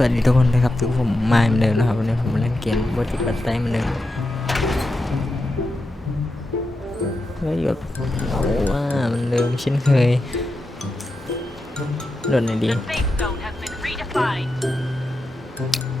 สวัสดีทุกคนนะครับทุกผมมาเหมือนเดิมนะครับวันนี้ผมเล่นเกมบจิปัตไตเหมือนเดิมเฮ้ยหยดเอาว่าเหมันเดิมเช่นเคยโดดไหนดี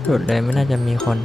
โดดเลยไม่น่าจะมีคน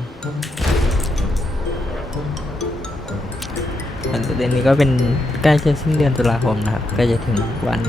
อันเดือนนี้ก็เป็นใกล้จะสิ้นเดือนตุลาคมนะครับกล้จะถึงวัน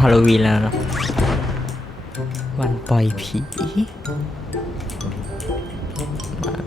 ฮาโลวีนแล้วเนาะ วันปล่อยผี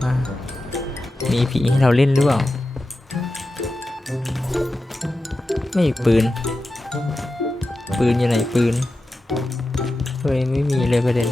มา มีผีให้เราเล่นหรือเปล่า ไม่มีปืน ปืนอยู่ไหนปืนเฮ้ยไม่มีเลยประเด็น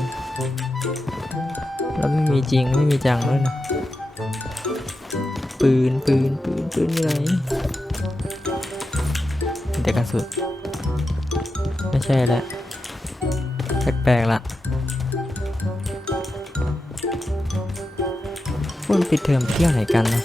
แล้วไม่มีจริงไม่มีจังด้วยนะ ปืนปืนปืนปืนอยู่ไหนแต่กระสุนไม่ใช่แล้ว แปลกๆละพวกมันปิดเทอมเที่ยวไหนกันนะ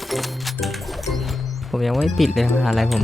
ผมยังไม่ปิดเลยมหาลัยผม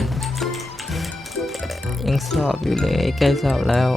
ยังสอบอยู่เลยใกล้สอบแล้ว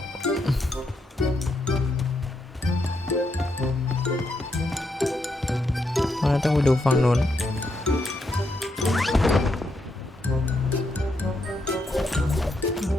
เพราะนั้นต้องไปดูฝั่งนู้น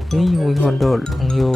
เฮ้ยมีคนโดดลงอยู่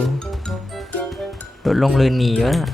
โดดลงเลยหนีวะน่ะ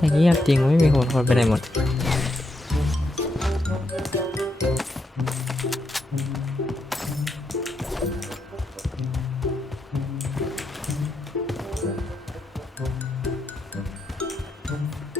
อย่างเงียบจริงไม่มีคนคนไปไหนหมด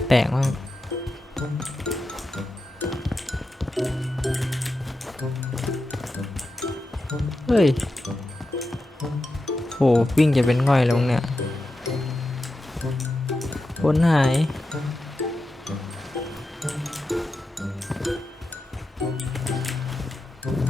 แปลกมากเฮ้ย หวิ่งจะเป็นง่อยแล้วมั้งเนี่ยคนหาย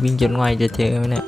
วิ่งจนง่อยจะเจอไหมเนี่ย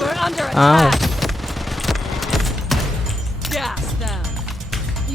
We're under อ้าว attack. Gas them.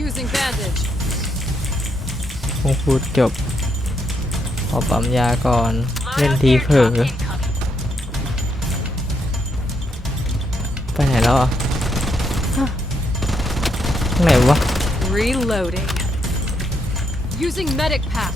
Using bandage. คงพูดจบ ขอปั๊มยาก่อน เล่นทีเผลอ ไปไหนแล้วอะฮะข้างไหนวะ Reloading. Using medic pack.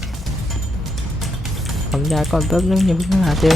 ปั๊มยาก่อนแป๊บนึงอย่าเพิ่งหาเจอ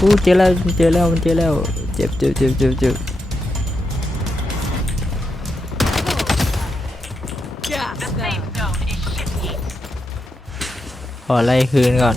อู้เจอแล้วเจอแล้วมันเจอแล้วเจ็บเจ็บเจ็บเจ็บเจ็บ Gas the safe zone is shifting. ขอไล่คืนก่อน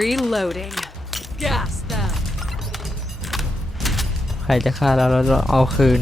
Reloading. Gas them. ใครจะฆ่าเราเราจะเอาคืน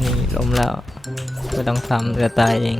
นี่ล้มแล้วไม่ต้องซ้ำจะตายเอง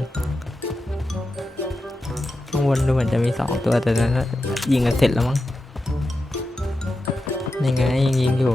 ข้างบนดูเหมือนจะมีสองตัวแต่นั้นยิงกันเสร็จแล้วมั้งนี่ไงยิงยิงอยู่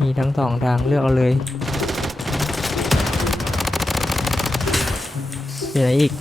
มีทั้งสองทางเลือกเอาเลยมีอะไรอีก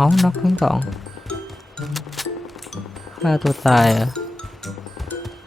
เอาน็อกทั้งสองฆ่าตัวตายอะ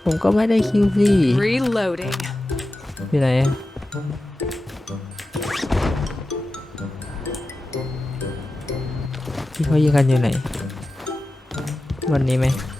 ผมก็ไม่ได้คิวซี่ Reloading. อยู่ไหนอะที่เขายิงกันอยู่ไหน วันนี้ไหมไม่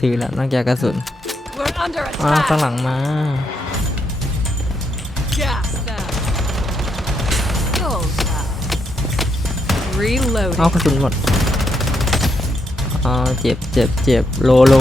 ซื้อแล้วนอกจากกระสุน We're under อ้าวข้าง attack. หลังมา Gas them. Bullseye. Reloading. เอากระสุนหมดอ๋อเจ็บเจ็บเจ็บโลโล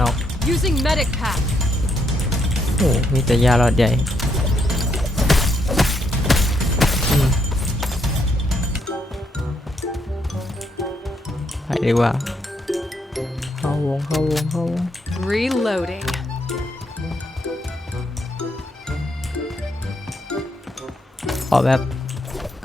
น็อก Using medic pack. โอ้มีแต่ยาหลอดใหญ่อืมไปดีกว่า เข้าวงเข้าวงเข้าวง Reloading. ขอแบบ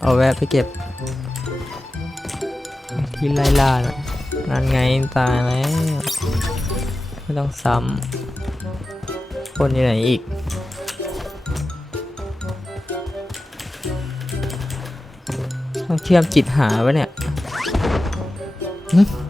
เอาแวะไปเก็บ ที่ไล่ล่าน่ะนั่นไงตายแล้วไม่ต้องซ้ำคนอยู่ไหนอีก ต้องเชื่อมจิตหาวะเนี่ยส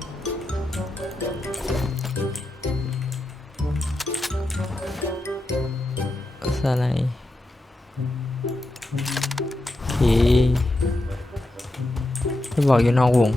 อกอยู่นอกวง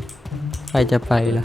ไปจะไปละ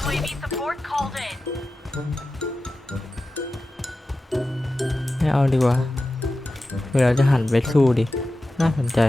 UAV support called in. ไม่เอาดีกว่าเวลาจะหันไปสู้ดิ น่าสนใจ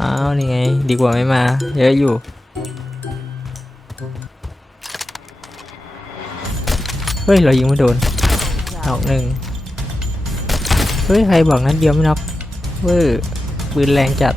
อ้าว นี่ไง ดีกว่าไม่มา เยอะอยู่ เฮ้ย เรายิงไม่โดน นอกหนึ่งเฮ้ย ใครบอกนั้นเดียวไม่น็อกเวอร์ปืนแรงจัด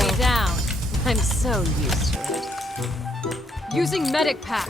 Enemy down. I'm so used to it. Using medic pack.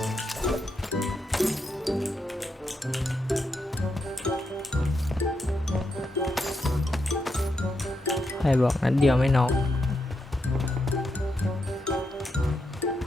ใครบอกนัดเดียวไม่น็อก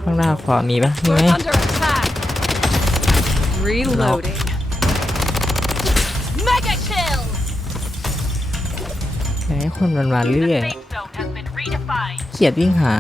ข้างหน้าขวามีปะนี่ We're ไง under attack. Reloading. Mega kill! อยากให้คนมันมา The เรื่อย safe zone has been redefined. เขียดวิ่งหา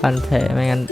ฟันแผลไม่งั้น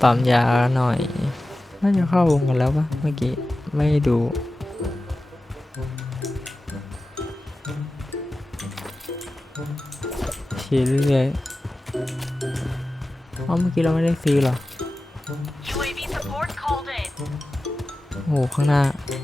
ปั๊มยาหน่อย น่าจะเข้าวงกันแล้วปะเมื่อกี้ ไม่ดูชี้เรื่อยๆอ๋อเมื่อกี้เราไม่ได้ซื้อเหรอ UAV support called in. โอ้โห ข้างหน้า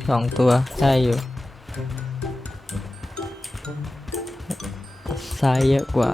สองตัว ได้อยู่ ซ้ายเยอะกว่า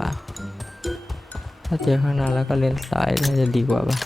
ถ้าเจอข้างหน้าแล้วก็เล่นซ้ายน่าจะดีกว่าปะ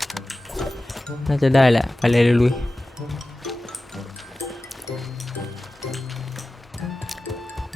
น่าจะได้แหละ ไปเลยลุย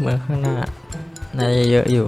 เมื่อข้างหน้า น่าจะเยอะอยู่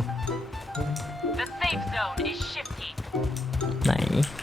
The safe zone is shifting. ไหน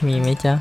มีไหมจ๊ะ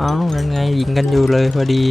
อ้านั่นไงยิงกันอยู่เลยพอดี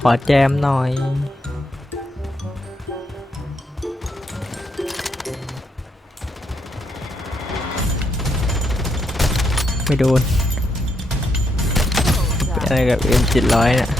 ขอแจมหน่อยไม่โดนเป็นอะไรกับ M 700เนี่ย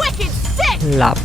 Wicked sick! หลับ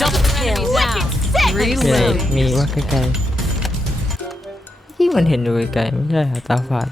Double enemy down. Wicked sick! มีอะไรมีว่าใกล้ๆที่มันเห็นอยู่ไกลๆไม่ใช่เหรอตาฝาด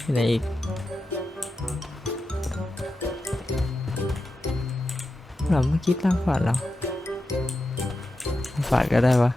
ที่ไหนอีกหลับเมื่อกี้ตาฝาดเหรอตาฝาดก็ได้วะ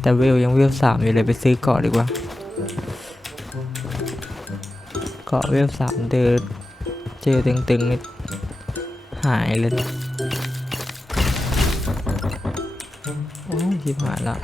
แต่เวลยังเวลสามอยู่เลยไปซื้อเกาะดีกว่าเกาะเวลสามเดินเจอตึงๆนี่หายเลยโอ้ยชิบหายละ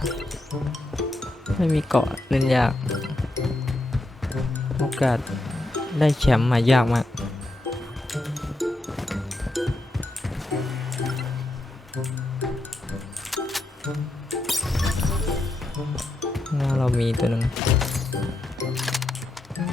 ไม่มีเกาะเล่นยาก โอกาสได้แชมป์มายากมากหน้าเรามีตัวหนึ่ง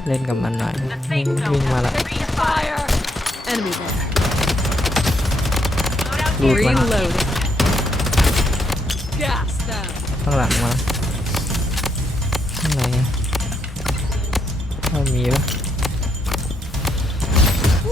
เล่นกับมันหน่อยวิ่งมาละ Enemy there. Loadout Good here. one. Reloading. Gas them. ข้างหลังมาข้างไหนอะเรามีปะ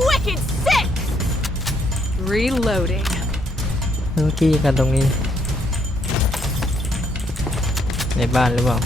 Wicked sick! Reloading. เมื่อกี้กันตรงนี้ ในบ้านหรือเปล่า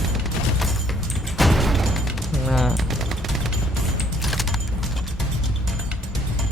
ข้างหน้า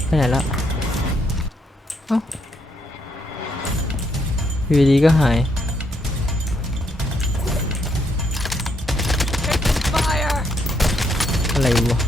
ไปไหนแล้วเอ้า อยู่ดีๆก็หาย Taking fire. อะไรวะ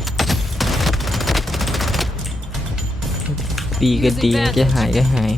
ดีก็ดีจะหายก็หาย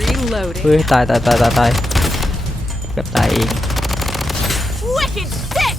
Reloading. เฮ้ย ตายตายตายตายตายเกือบตายเอง Wicked sick!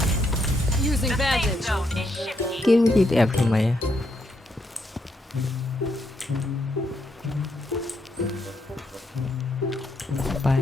Using The safe bandage. zone is shifting. กิ้วจีแอบทำไมอะ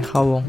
เข้าวง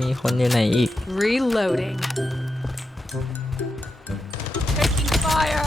มีคนอยู่ไหนอีก Reloading. Taking fire.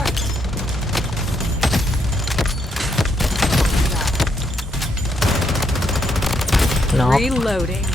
น็อก Reloading.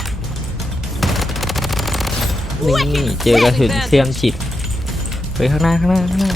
นี่เจอกระสุนเสื่อมจิตไปข้างหน้าข้างหน้าข้างหน้า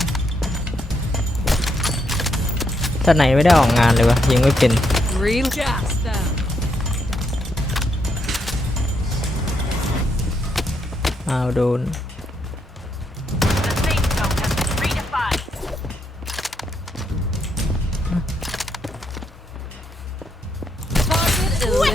ถ้าไหนไม่ได้ออกงานเลยวะยังไม่เป็นเอาโดน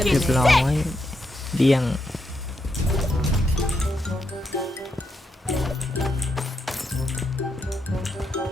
เรียบร้อยเดี่ยง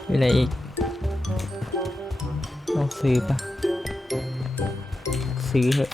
อยู่ไหนอีก ซื้อปะซื้อเถอะ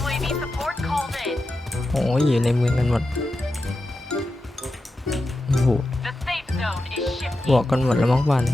UAV support called in. โอ้ยอยู่ในเมืองกันหมดโอ้โห The safe zone is บ shifting. วกกันหมดแล้วมั้งวัน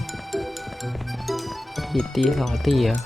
กี่ตีสองตีเหรอ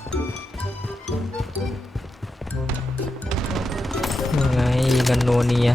ยังไงกันโนเนีย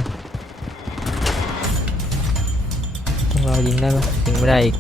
พวกเรายิงได้ปะยิงไม่ได้อีก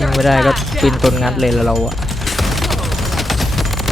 ยิ under งไม่ได้ก็ attack. ปืนกลงัดเลยแล้วเราอะ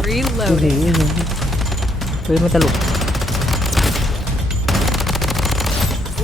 Reloading. เฮ้ยมันจะหลุก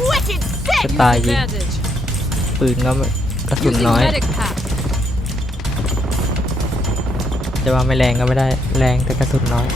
Wicked sick! จะตายยิง Bandage. ปืนก็ไม่กระสุน Using น้อย medic pack. จะว่าไม่แรงก็ไม่ได้แรงแต่กระสุนน้อย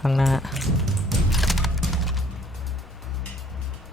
ข้างหน้า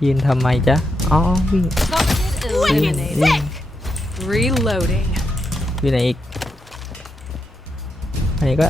ยืนทำไมจ๊ะ อ๋อวิ่ง Target วิ่ง eliminated. วิ่ง Reloading. อยู่ไหนอีก อันนี้ก็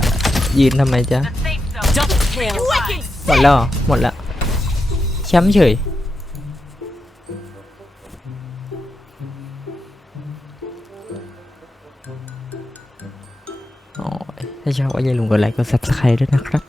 ยืนทำไมจ๊ะ The safe zone Double is kill. redefined. หมดแล้วเหรอหมดแล้วแชมป์เฉยโอ้ยถ้าชอบก็อย่าลืมกดไลค์กด subscribe ด้วยนะครับ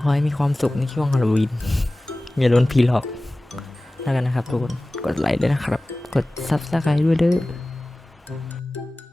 ขอให้มีความสุขในช่วงฮาโลวีนอย่าโดนผีหลอก แล้วกันนะครับทุกคน กดไลค์ด้วยนะครับ กด subscribe ด้วยเด้อ